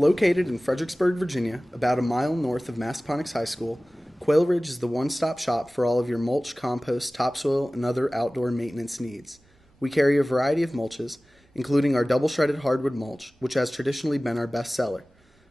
Located in Fredericksburg, Virginia, about a mile north of Massaponax High School, Quail Ridge is the one stop shop for all of your mulch, compost, topsoil, and other outdoor maintenance needs. We carry a variety of mulches, including our double shredded hardwood mulch, which has traditionally been our best seller.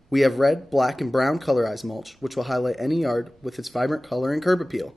We have red, black, and brown colorized mulch, which will highlight any yard with its vibrant color and curb appeal.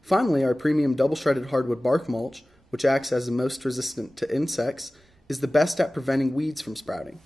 Finally, our premium double shredded hardwood bark mulch, which acts as the most resistant to insects, is the best at preventing weeds from sprouting.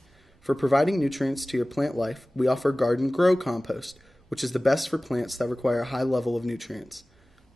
For providing nutrients to your plant life, we offer Garden Grow compost, which is the best for plants that require a high level of nutrients.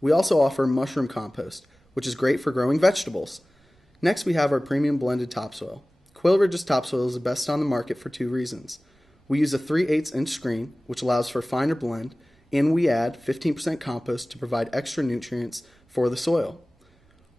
We also offer mushroom compost, which is great for growing vegetables. Next, we have our premium blended topsoil. Quail Ridge's topsoil is the best on the market for two reasons. We use a 3 8 inch screen, which allows for a finer blend, and we add 15% compost to provide extra nutrients for the soil.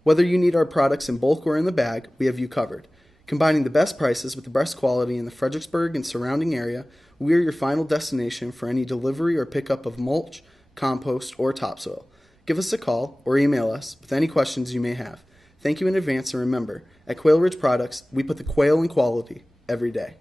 Whether you need our products in bulk or in the bag, we have you covered. Combining the best prices with the best quality in the Fredericksburg and surrounding area, we are your final destination for any delivery or pickup of mulch, compost, or topsoil. Give us a call or email us with any questions you may have. Thank you in advance, and remember, at Quail Ridge Products, we put the quail in quality every day.